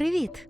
Привіт!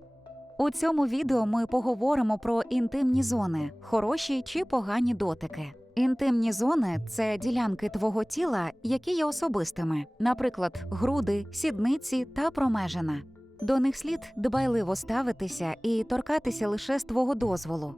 У цьому відео ми поговоримо про інтимні зони, хороші чи погані дотики. Інтимні зони це ділянки твого тіла, які є особистими, наприклад, груди, сідниці та промежина. До них слід дбайливо ставитися і торкатися лише з твого дозволу.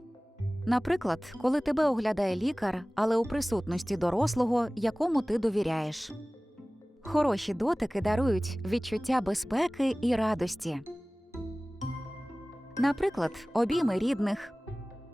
Наприклад, коли тебе оглядає лікар, але у присутності дорослого, якому ти довіряєш. Хороші дотики дарують відчуття безпеки і радості. Наприклад, обійми рідних,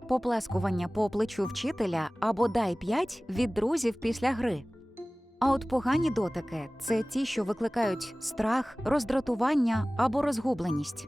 поплескування по плечу вчителя або дай п'ять від друзів після гри. А от погані дотики це ті, що викликають страх, роздратування або розгубленість.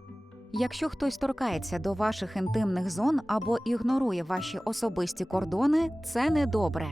Якщо хтось торкається до ваших інтимних зон або ігнорує ваші особисті кордони, це недобре.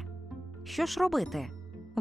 Що ж робити?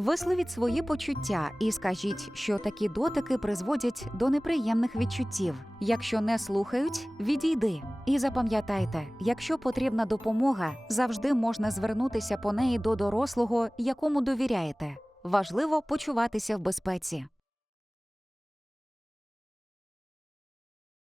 Висловіть свої почуття і скажіть, що такі дотики призводять до неприємних відчуттів. Якщо не слухають, відійди. І запам'ятайте, якщо потрібна допомога, завжди можна звернутися по неї до дорослого, якому довіряєте. Важливо почуватися в безпеці.